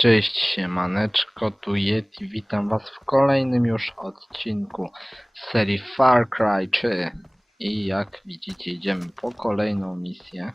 cześć, siemaneczko, tu Yeti, witam was w kolejnym już odcinku z serii Far Cry 3 i jak widzicie idziemy po kolejną misję.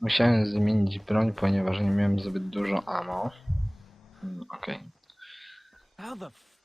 Musiałem zmienić broń, ponieważ nie miałem zbyt dużo ammo. Mm, Okej, the f-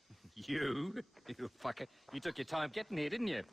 you, you fucker, you took your time getting here, didn't you?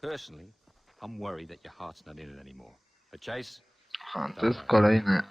Personally, I'm worried that your heart's not in Chase, Aha, to jest kolejne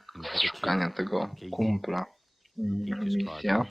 szukanie tego kumpla. Mm, Misja.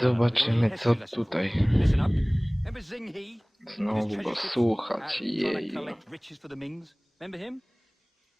Zobaczymy, co tutaj. Znowu go słuchać, Trying jej.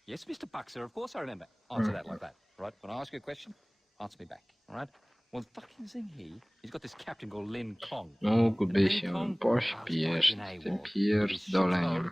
Yes, Mr. Buxer, of course I remember. Answer that like that, right? When I ask you a question, answer me back, all right? Well, fucking Zing He, he's got this captain called Lin Kong. Mógłby się pośpieszyć z tym pierdoleniem.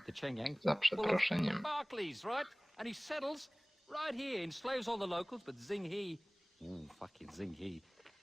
Za przeproszeniem. Barclays, right? And he settles right here, enslaves all the locals, but Zing He, ooh, fucking Zing He,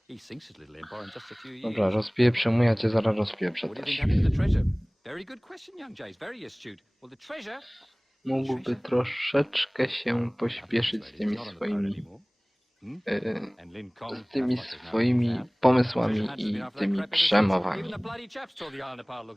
he sinks his little empire in just a few years. Dobra, rozpieprzę mu, ja cię zaraz rozpieprzę What do you też. Very good question, young Jays. Very astute. Well, the treasure Mógłby troszeczkę się pośpieszyć z tymi swoimi, z tymi that fucker's now swoimi pomysłami i tymi przemowami.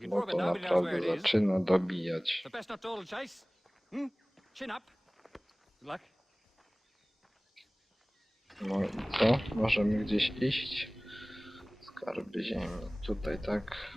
Bo to naprawdę zaczyna dobijać. Hmm? No i co? Możemy gdzieś iść? Skarby ziemi. Tutaj, tak?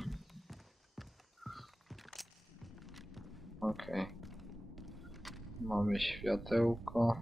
Okej. Mamy światełko.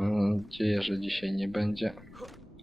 Mam nadzieję, że dzisiaj nie będzie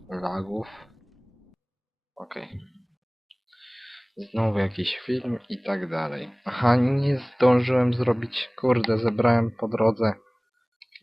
lagów. Okej. Znowu jakiś film i tak dalej. Aha, nie zdążyłem zrobić. Kurde, zebrałem po drodze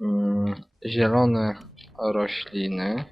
mm, zielone rośliny.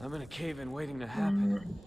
I'm in a cave in waiting to happen. Mm.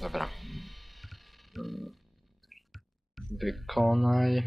Dobra. Mm. Wykonaj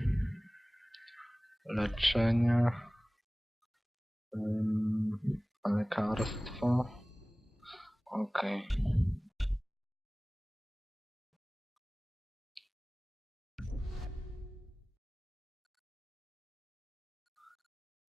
leczenia. Lekarstwo. Okej.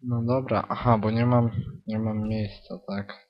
No dobra, aha, bo nie mam, nie mam miejsca, tak?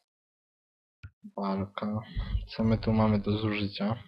Walka. Co my tu mamy do zużycia?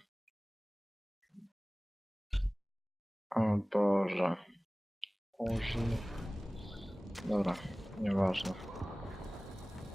O Boże. Boże. Dobra, nieważne.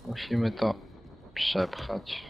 Musimy to przepchać.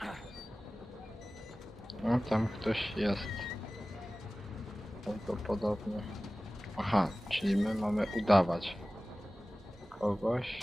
No tam ktoś jest. Prawdopodobnie. Aha, czyli my mamy udawać kogoś.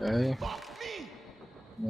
Okej.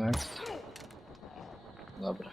Next. Dobra.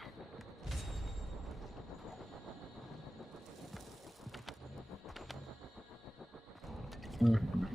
Mhm.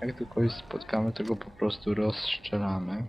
Jak tu kogoś spotkamy, to go po prostu rozstrzelamy.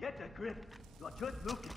Get a grip. You're looking.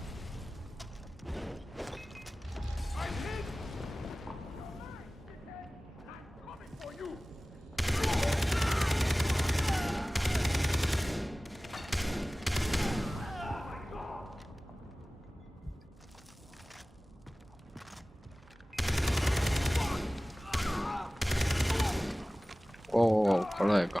O, kolego.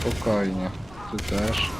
Spokojnie. Ty też.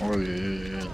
Ojej.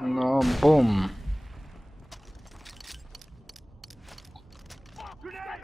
No, bum.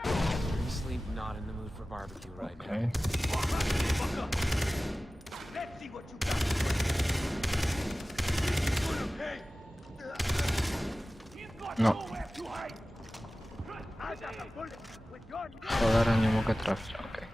Obviously not in the mood for barbecue right now. Okej. Let's see what you got. He's got No. nowhere to hide. I got a bullet with Cholera, nie mogę trafić, okej.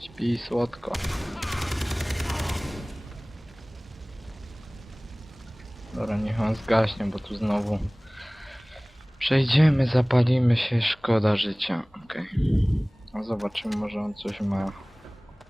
Śpi słodko. Dobra, niech on zgaśnie, bo tu znowu przejdziemy, zapalimy się, szkoda życia. Okej. No zobaczymy, może on coś ma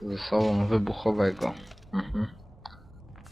ze sobą wybuchowego. Mhm.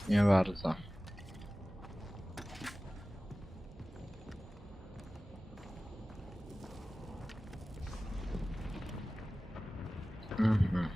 Nie bardzo. Mhm.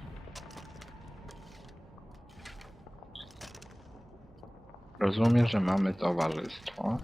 Rozumiem, że mamy towarzystwo.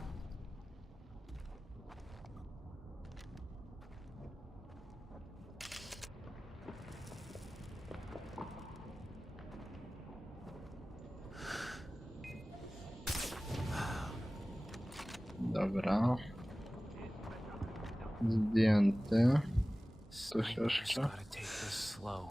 Dobra. Zdjęty. Slow.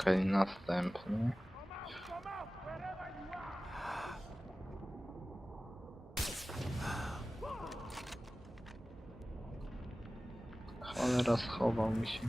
Okej, następny. Cholera schował mi się.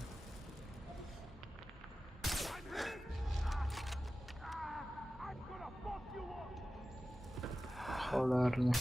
Cholernie.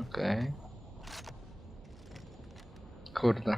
Okej. Kurde.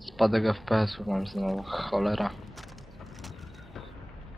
Spadek FPS-u mam znowu, cholera.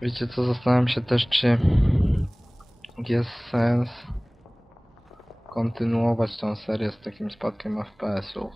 Wiecie co, zastanawiam się też, czy jest sens kontynuować tą serię z takim spadkiem FPS-ów.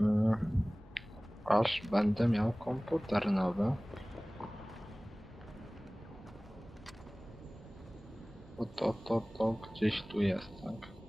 Mm. Aż będę miał komputer nowy. Bo to, to, to gdzieś tu jest, tak?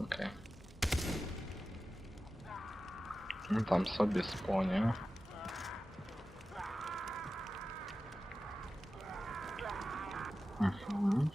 Okej. Tam sobie spłonie. Mhm.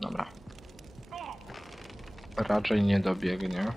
Dobra. Raczej nie dobiegnie.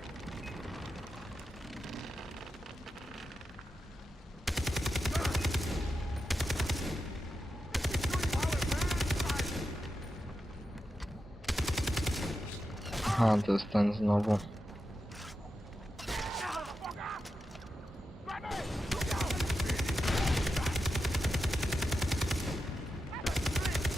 To jest ten znowu.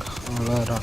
Cholera.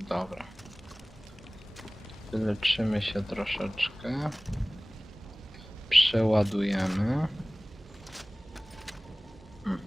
Dobra. Wyleczymy się troszeczkę. Przeładujemy. Hmm.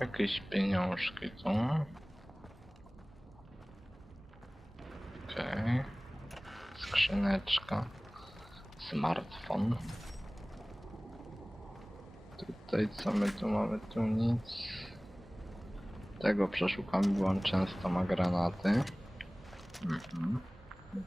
Jakieś pieniążki tu. Okej. Skrzyneczka. Smartfon. Tutaj co my tu mamy? Tu nic. Tego przeszukamy, bo on często ma granaty. Mhm.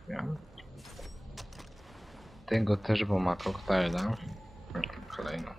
Wiem. Tego też, bo ma koktajla. Kolejno.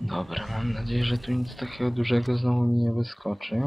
Dobra, mam nadzieję, że tu nic takiego dużego znowu mi nie wyskoczy.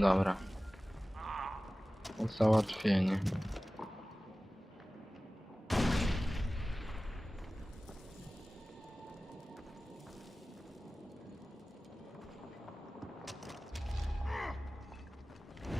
Dobra. Załatwienie.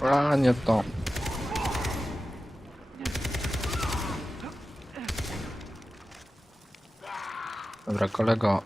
A, nie to. Dobra, kolego.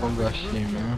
pogasimy.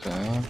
Okay.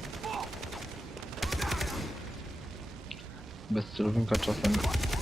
Bez celownika czasem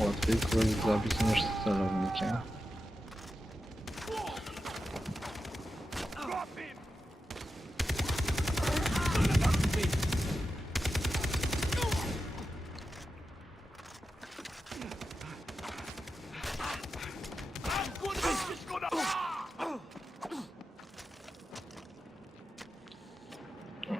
łatwiej kogoś zabić niż z celownikiem.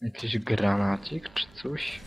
Jakiś granacik czy coś?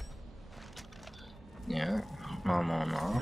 Nie. Mam ona.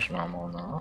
Też mam ona.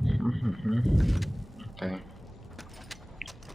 Mhm. Okej.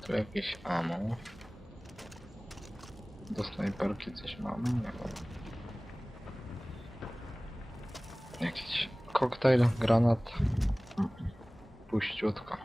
Tu jakieś ammo. Do snajperki coś mamy? Nie wiem. Jakiś koktajl, granat. Puściutko.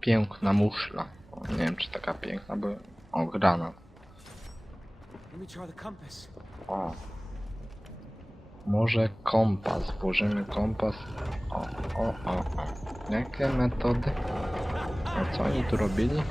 Piękna muszla. O, nie wiem czy taka piękna, bo... O, granat. O. Może kompas. Włożymy kompas. O, o, o, o. Jakie metody? A co oni tu robili?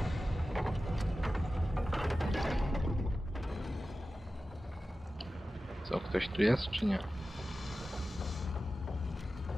Co, ktoś tu jest, czy nie?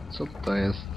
Co to jest?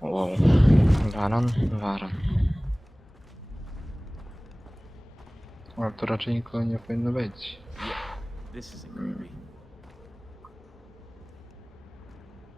Wow. Waran, waran. Ale to raczej nikogo nie powinno być. This isn't creepy.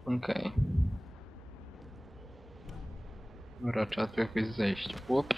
Okej. Dobra, trzeba tu jakoś zejść. Łup.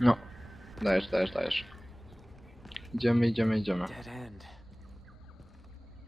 No. Dajesz, dajesz, dajesz. Idziemy, idziemy, idziemy. Dead end.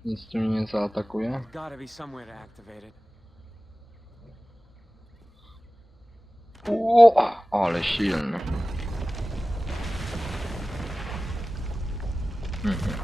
Nic tu mnie nie zaatakuje. There's gotta be somewhere to activate it. Ło, ale silny. Mhm.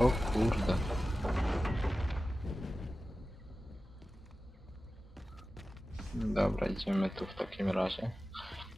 O kurde. Dobra, idziemy tu w takim razie.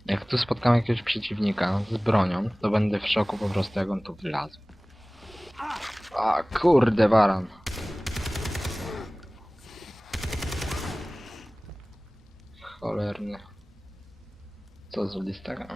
Jak tu spotkam jakiegoś przeciwnika z bronią, to będę w szoku po prostu jak on tu wlazł. A kurde baran. Cholerny. Co z listaka?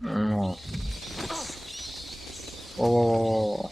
No. O.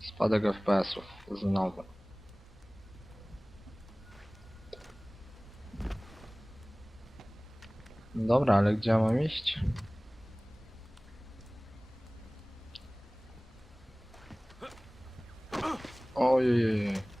Spadek FPS-ów. Znowu. Dobra, ale gdzie mam iść? Ojej.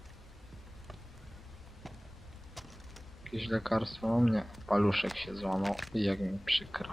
Jakieś lekarstwo mam? Nie. Paluszek się złamał i jak mi przykro.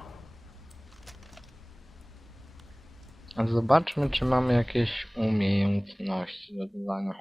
A zobaczmy, czy mamy jakieś umiejętności do dodania.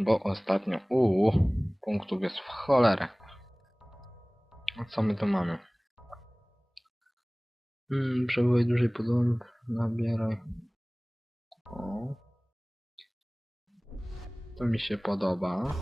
Bo ostatnio, uuu, punktów jest w cholerę. A co my tu mamy? Hmm, przebywaj dłużej podłącz, nabieraj. O. To mi się podoba.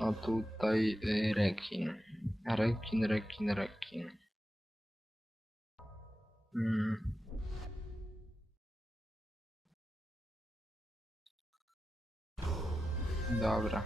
A tutaj y, rekin. Rekin, rekin, rekin. Mm. Dobra.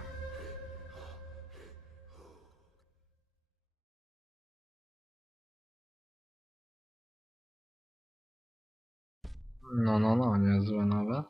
No, no, no, niezłe nawet.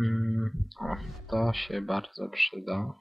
Mm, o, to się bardzo przyda.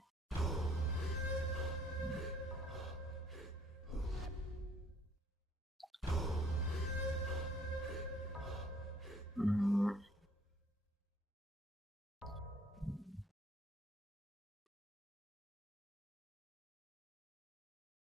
Mm.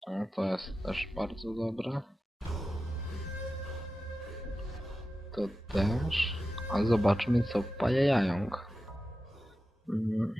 O, to jest też bardzo dobre. To też. A zobaczmy co pajająk. Hmm.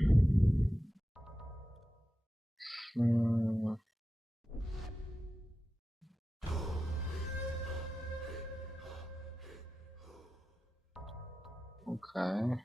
Okej. Okay.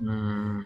Hmm.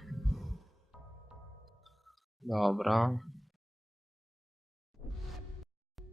Dobra.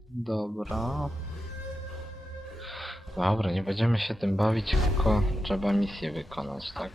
Dobra. Dobra, nie będziemy się tym bawić, tylko trzeba misję wykonać, tak?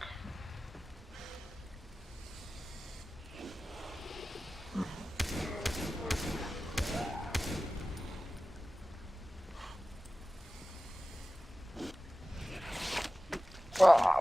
A.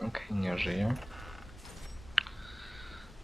Okej, nie żyje.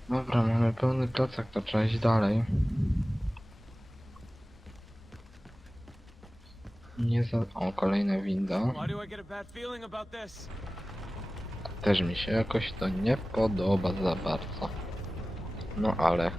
Dobra, mamy pełny plecak, to trzeba iść dalej. Nie za... O, kolejna winda. Też mi się jakoś to nie podoba za bardzo. No ale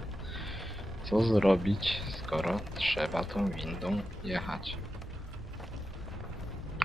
co zrobić, skoro trzeba tą windą jechać?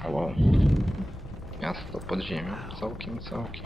O, Wow. Miasto pod ziemią. Całkiem, całkiem.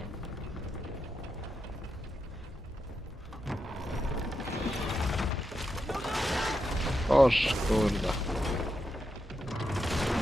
Oż kurde.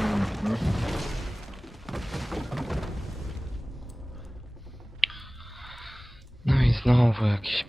Mhm. No i znowu jakieś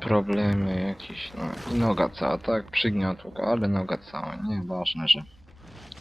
problemy jakieś, no i noga cała, tak, przygniotł go, ale noga cała, nieważne, że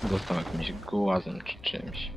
dostał jakimś głazem czy czymś.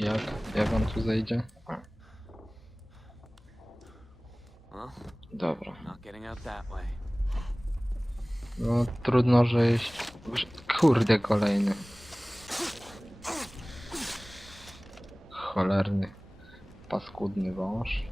Jak, jak on tu zejdzie? A, dobra. not getting out that way. No trudno, że jest... Kurde, kolejny. Cholerny. Paskudny wąż.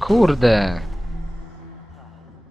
Kurde!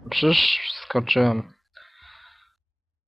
Przecież skoczyłem.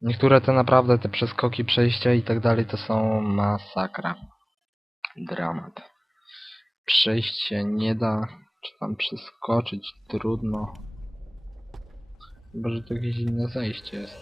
Niektóre te naprawdę, te przeskoki, przejścia i tak dalej to są masakra. Dramat. Przejść się nie da, czy tam przeskoczyć trudno. Chyba, że to jakieś inne zejście jest.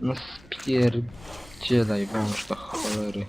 No spierdzielaj wąż do cholery.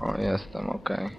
O, jestem, okej.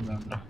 Dobra.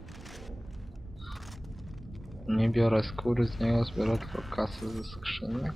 Nie biorę skóry z niego, zbiorę tylko kasę ze skrzynek.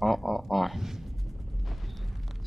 O, o, o.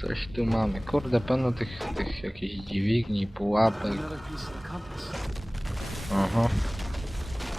Coś tu mamy. Kurde, pełno tych, tych jakichś dźwigni, pułapek. Aha.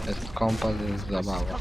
Jest kompas, jest zabawa.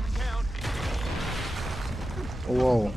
Wow.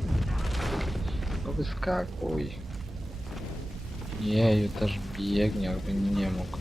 No wyskakuj. Jeju, też biegnie, jakby nie mógł.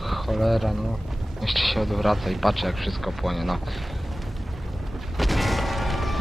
Cholera, no. Jeszcze się odwraca i patrzy, jak wszystko płonie, no.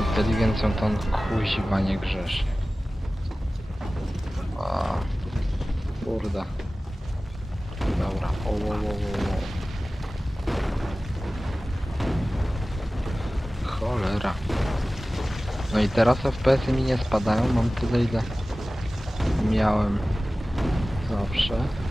Inteligencją to on kuźwa nie grzeszy. A, kurde. Dobra, o, o, o, o. Cholera. No i teraz FPS-y mi nie spadają, mam tyle ile miałem zawsze.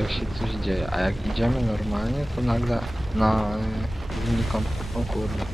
Jak się coś dzieje, a jak idziemy normalnie, to nagle na znikąd, o kurde,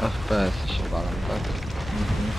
FPS się walą, tak? Mhm.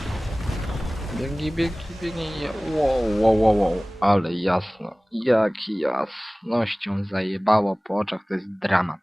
Biegnij, biegnij, biegnij. Wow, wow, wow, wow. Ale jasno. Jak jasnością zajebało po oczach. To jest dramat.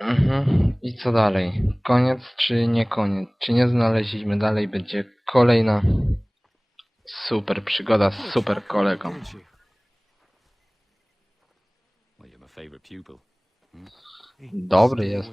Mhm. I co dalej? Koniec czy nie koniec? Czy nie znaleźliśmy dalej? Będzie kolejna super przygoda z super kolegą. Didn't you? Well, you're my favorite pupil. Hey, Dobry jest.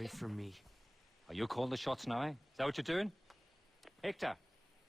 Are you calling the shots now? eh? Is that what you're doing? Hector,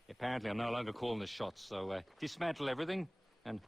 apparently I'm no longer calling the shots, so uh, dismantle everything and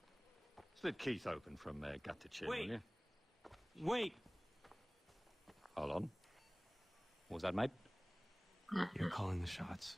split Keith open from uh, gut to chin, Wait. will you? Wait! Hold on. What was that, mate? You're calling the shots.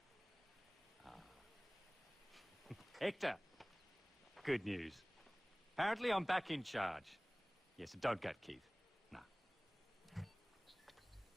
Hector, good news. Apparently, I'm back in charge. Yes, don't get Keith. No.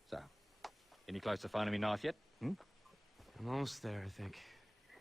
So, any close to finding me knife yet? Hmm? I'm almost there, I think.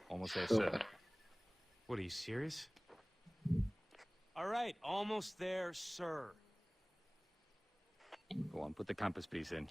Almost there, sir. Super. What, are you serious? All right, almost there, sir. Go on, put the compass piece in.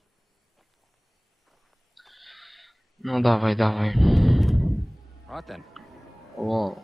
No dawaj, dawaj. Right then. Wow.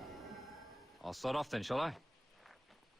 I'll start off then, shall I?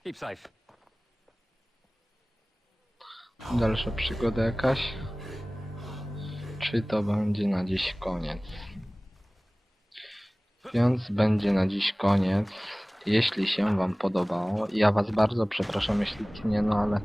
Keep safe. Dalsza przygoda jakaś? Czy to będzie na dziś koniec? Więc będzie na dziś koniec. Jeśli się wam podobało, ja was bardzo przepraszam, jeśli nie, no ale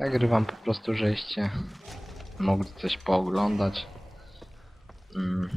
nagrywam po prostu, żeście mogli coś pooglądać. Mm,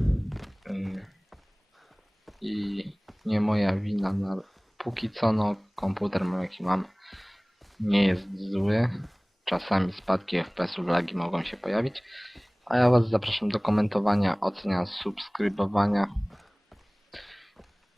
mm. I nie moja wina, na, póki co no komputer mam jaki mam nie jest zły. Czasami spadki FPS-ów, lagi mogą się pojawić. A ja Was zapraszam do komentowania, ocenia, subskrybowania.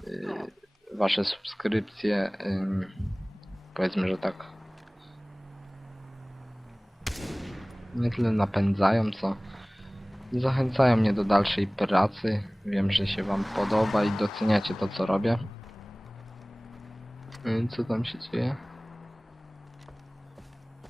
Yy, wasze subskrypcje, ym, powiedzmy, że tak nie tyle napędzają, co zachęcają mnie do dalszej pracy. Wiem, że się Wam podoba i doceniacie to, co robię. Yy, co tam się dzieje?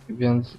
Więc y,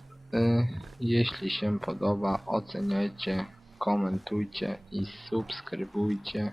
jeśli się podoba, oceniajcie, komentujcie i subskrybujcie.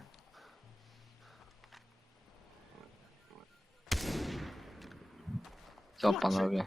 Co panowie?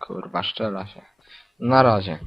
Kurwa, szczela się. Na razie.